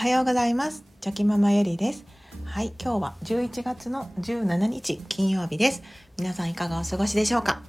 はようございます。チョキママゆりです。はい今日は11月の17日金曜日です。皆さんいかがお過ごしでしょうか？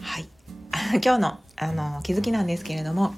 はい。今日のあの気づきなんですけれども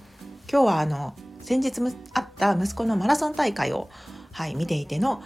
今日はあの先日あった息子のマラソン大会をはい見ていての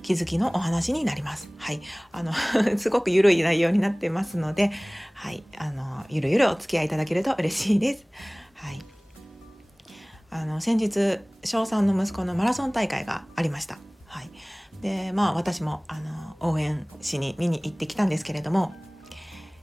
気づきのお話になります。はい、あの すごくゆるい内容になってますので、はい、あのゆるゆるお付き合いいただけると嬉しいです。はい。あの先日小3の息子のマラソン大会がありました。はい、でまあ私もあの応援しに見に行ってきたんですけれども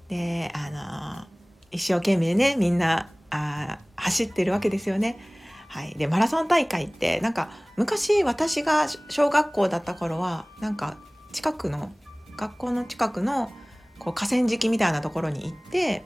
であの一生懸命ねみんなあ走ってるわけですよね。はい、でマラソン大会ってなんか昔私が小学校だった頃はなんか近くの学校の近くのこう河川敷みたいなところに行って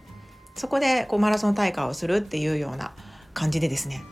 そこでこうマラソン大会をするっていうような感じでですね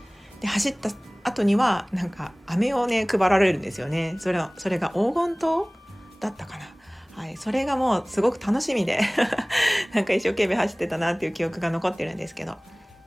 で走った後にはなんか飴をね配られるんですよね。それはそれが黄金糖だったかな。はい、それがもうすごく楽しみで なんか一生懸命走ってたなっていう記憶が残ってるんですけど。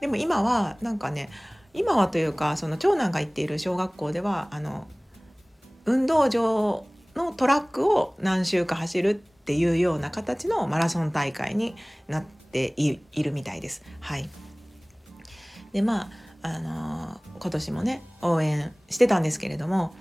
でも今はなんかね今はというかその長男が行っている小学校ではあの運動場のトラックを何周か走るっていうような形のマラソン大会になっているみたいです。はい、でまああの今年もね応援してたんですけれども。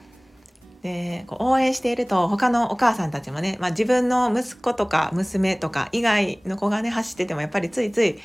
でこう応援していると他のお母さんたちもね、まあ、自分の息子とか娘とか以外の子がね走っててもやっぱりついつい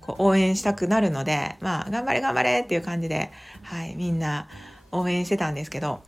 こう応援したくなるのでまあ頑張れ頑張れっていう感じで、はい、みんな応援してたんですけど。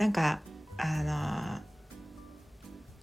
なんかあの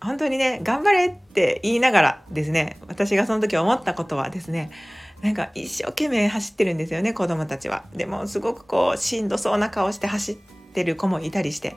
本当にね頑張れって言いながらですね私がその時思ったことはですねなんか一生懸命走ってるんですよね子供たちは。でもすごくこうしんどそうな顔して走ってる子もいたりして。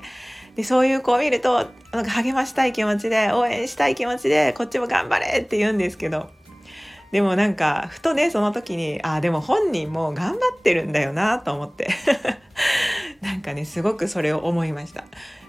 でそういう子を見るとなんか励ましたい気持ちで応援したい気持ちでこっちも頑張れって言うんですけど。でもなんかふとねその時にああでも本人も頑張ってるんだよなと思って。なんかねすごくそれを思いました。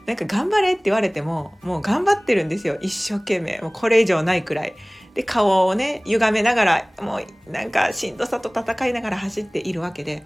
なんか頑張れって言われてももう頑張ってるんですよ一生懸命。もうこれ以上ないくらい。で顔をね歪めながらもうなんかしんどさと戦いながら走っているわけで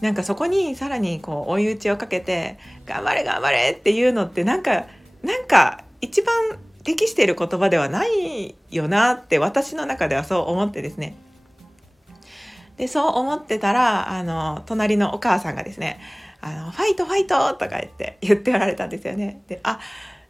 なんかそこにさらにこう追い打ちをかけて「頑張れ頑張れ!」っていうのってなんかなんか一番適している言葉ではないよなって私の中ではそう思ってですねでそう思ってたらあの隣のお母さんがですね「あのファイトファイト!」とか言って言っておられたんですよね。であ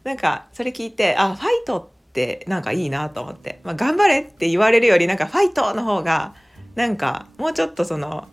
なんかそれ聞いてあファイトってなんかいいなと思って、まあ、頑張れって言われるよりなんかファイトの方がなんかもうちょっとその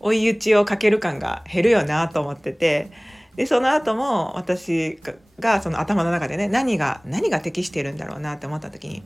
追い打ちをかける感が減るよなと思ってて。でその後も私がその頭の中でね何が何が適してるんだろうなって思った時に、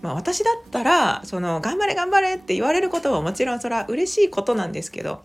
まあ、私だったらその頑張れ頑張れって言われることももちろんそれは嬉しいことなんですけど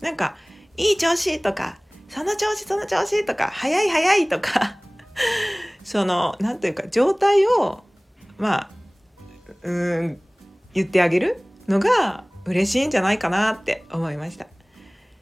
なんかいい調子とかその調子その調子とか早い早いとかその何というか状態をまあうん言ってあげるのが嬉しいんじゃないかなって思いました。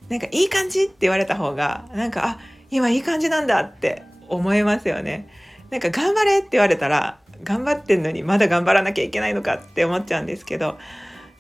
なんかいい感じって言われた方がなんかあ今いい感じなんだって思いますよね。なんか頑張れって言われたら頑張ってんのにまだ頑張らなきゃいけないのかって思っちゃうんですけど。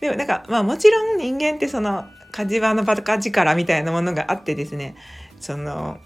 でもなんかまあもちろん人間ってその火事場のバカ力みたいなものがあってですねその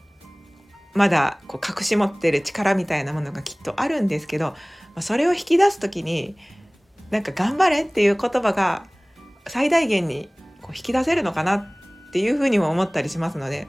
まだこう隠し持ってる力みたいなものがきっとあるんですけどそれを引き出す時になんか「頑張れ」っていう言葉が最大限にこう引き出せるのかなっていうふうにも思ったりしますので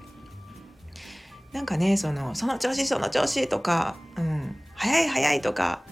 なんかねその「その調子その調子」とか「うん、早い早い」とか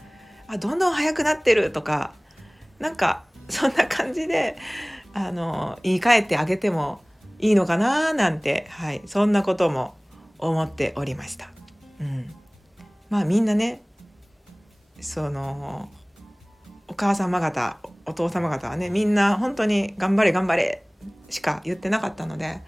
あ「どんどん速くなってる」とかなんかそんな感じであの言い換えてあげてもいいのかななんて、はい、そんなことも思っておりました。うん、まあみんなねそのお母様方お父様方はねみんな本当に頑張れ頑張れしか言ってなかったので、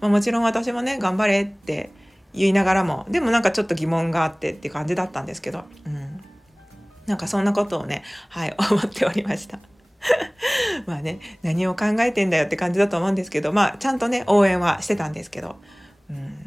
まあ、もちろん私もね頑張れって言いながらもでもなんかちょっと疑問があってって感じだったんですけど、うん、なんかそんなことをねはい 思っておりました。まあね何を考えてんだよって感じだと思うんですけどまあちゃんとね応援はしてたんですけど、うん、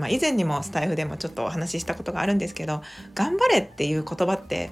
まあ、以前にもスタイフでもちょっとお話ししたことがあるんですけど「頑張れ」っていう言葉って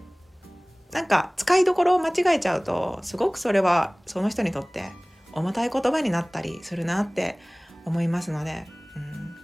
なんか使いどころを間違えちゃうとすごくそれはその人にとって重たい言葉になったりするなって思いますので、うん。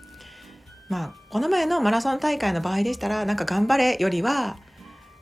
まあこの前のマラソン大会の場合でしたらなんか頑張れよりは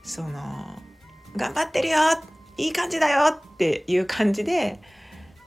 その頑張ってるよいい感じだよっていう感じで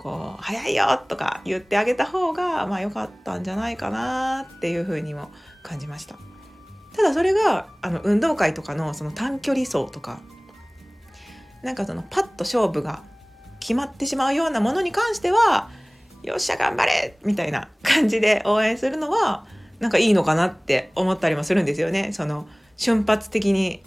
こう早いよとか言ってあげた方がまあ良かったんじゃないかなっていうふうにも感じました。ただそれがあの運動会とかのその短距離走とかなんかそのパッと勝負が決まってしまうようなものに関してはよっしゃ頑張れみたいな 感じで応援するのはなんかいいのかなって思ったりもするんですよね。その瞬発的に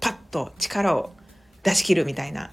パッと力を出し切るみたいな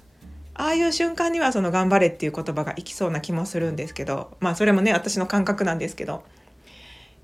ああいう瞬間にはその頑張れっていう言葉がいきそうな気もするんですけどまあそれもね私の感覚なんですけど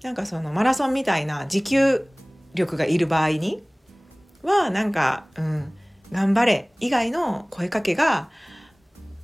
なんかそのマラソンみたいな持久力がいる場合にはなんか、うん、頑張れ以外の声かけが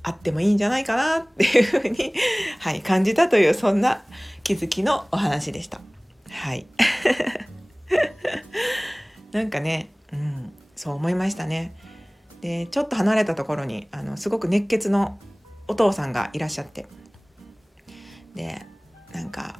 あってもいいんじゃないかなっていうふうに、はい、感じたというそんな気づきのお話でした。はい なんかね、うん、そう思いましたね。でちょっと離れたところにあのすごく熱血のお父さんがいらっしゃってでなんか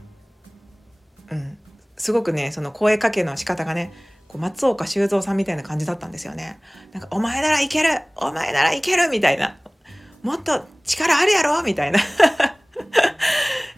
うんすごくねその声かけの仕方がねこう松岡修造さんみたいな感じだったんですよね。なんか「お前ならいけるお前ならいける!」みたいな「もっと力あるやろ!」みたいな。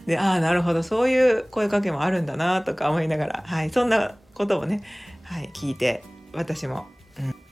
でああなるほどそういう声かけもあるんだなとか思いながら、はい、そんなことをね、はい、聞いて私も、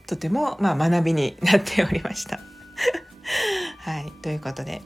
とても、まあ、学びになっておりました。はい、ということで、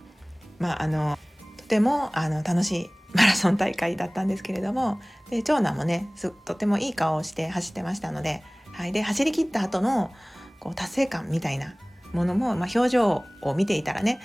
まあ、あのとてもあの楽しいマラソン大会だったんですけれどもで長男もねとてもいい顔をして走ってましたので,、はい、で走り切った後のこう達成感みたいなものも、まあ、表情を見ていたらね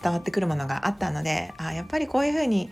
伝わってくるものがあったのであやっぱりこういうふうに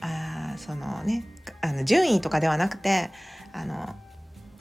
あそのねあの順位とかではなくてあの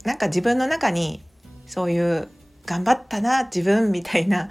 なんか自分の中にそういう頑張ったな自分みたいな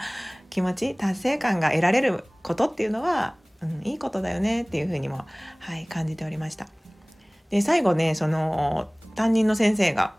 気持ち達成感が得られることっていうのはうん、いいことだよねっていうふうにも、はい、感じておりました。で最後ねその担任の先生が、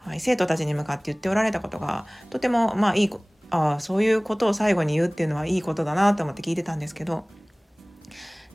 はい、生徒たちに向かって言っておられたことがとてもまあいいあそういうことを最後に言うっていうのはいいことだなと思って聞いてたんですけど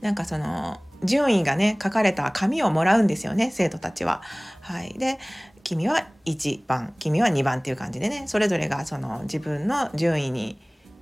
なんかその順位がね書かれた紙をもらうんですよね生徒たちは。はい、で君は1番君は2番っていう感じでねそれぞれがその自分の順位に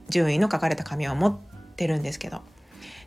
順位の書かれた紙を持ってるんですけど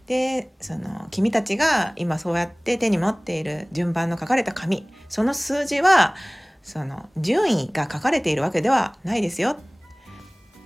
でその君たちが今そうやって手に持っている順番の書かれた紙その数字はその順位が書かれているわけではないですよ。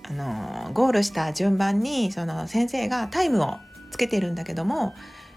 あのゴールした順番にその先生がタイムをつけてるんだけども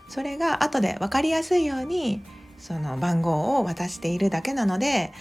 それが後で分かりやすいようにその番号を渡しているだけなので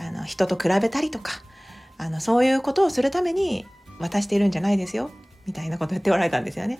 あの人と比べたりとかあのそういうことをするために渡しているんじゃないですよみたいなこと言っておられたんですよね。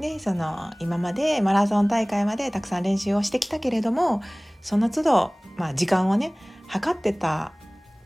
でその今までマラソン大会までたくさん練習をしてきたけれどもその都度、まあ、時間をね測ってた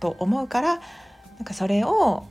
と思うからなんかそれを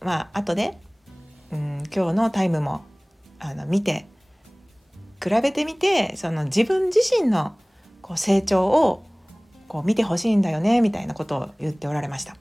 まあ後で、うん、今日のタイムもあの見て比べてみてその自分自身のこう成長をこう見てほしいんだよねみたいなことを言っておられました。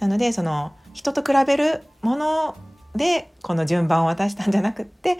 なのでその人と比べるものでこの順番を渡したんじゃなくって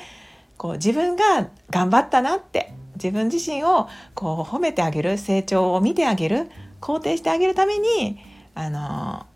こう自分が頑張ったなって自分自身をこう褒めてあげる成長を見てあげる肯定してあげるためにあの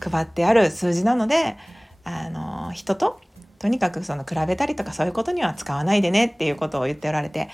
配ってある数字なのであの人ととにかくその比べたりとかそういうことには使わないでねっていうことを言っておられて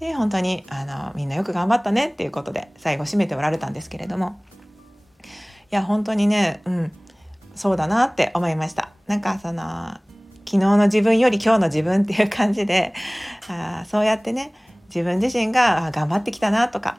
で本当にあのみんなよく頑張ったねっていうことで最後締めておられたんですけれどもいや本当にね、うん、そうだなって思いました。なんかその昨日の自分より今日の自分っていう感じであそうやってね自分自身が頑張ってきたなとか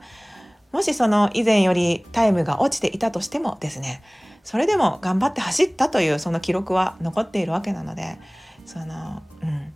もしその以前よりタイムが落ちていたとしてもですねそれでも頑張って走ったというその記録は残っているわけなのでその、うん、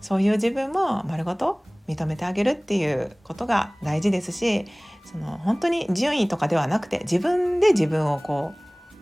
そういう自分も丸ごと認めてあげるっていうことが大事ですしその本当に順位とかではなくて自分で自分をこ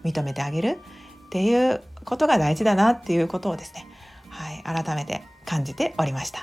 う認めてあげるっていうことが大事だなっていうことをですね、はい、改めて感じておりました。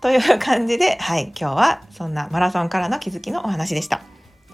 という感じで、はい、今日はそんなマラソンからの気づきのお話でした。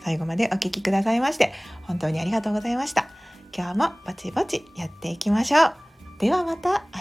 最後までお聴きくださいまして本当にありがとうございました。今日もぼちぼちやっていきましょう。ではまた明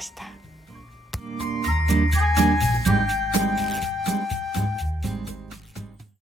日。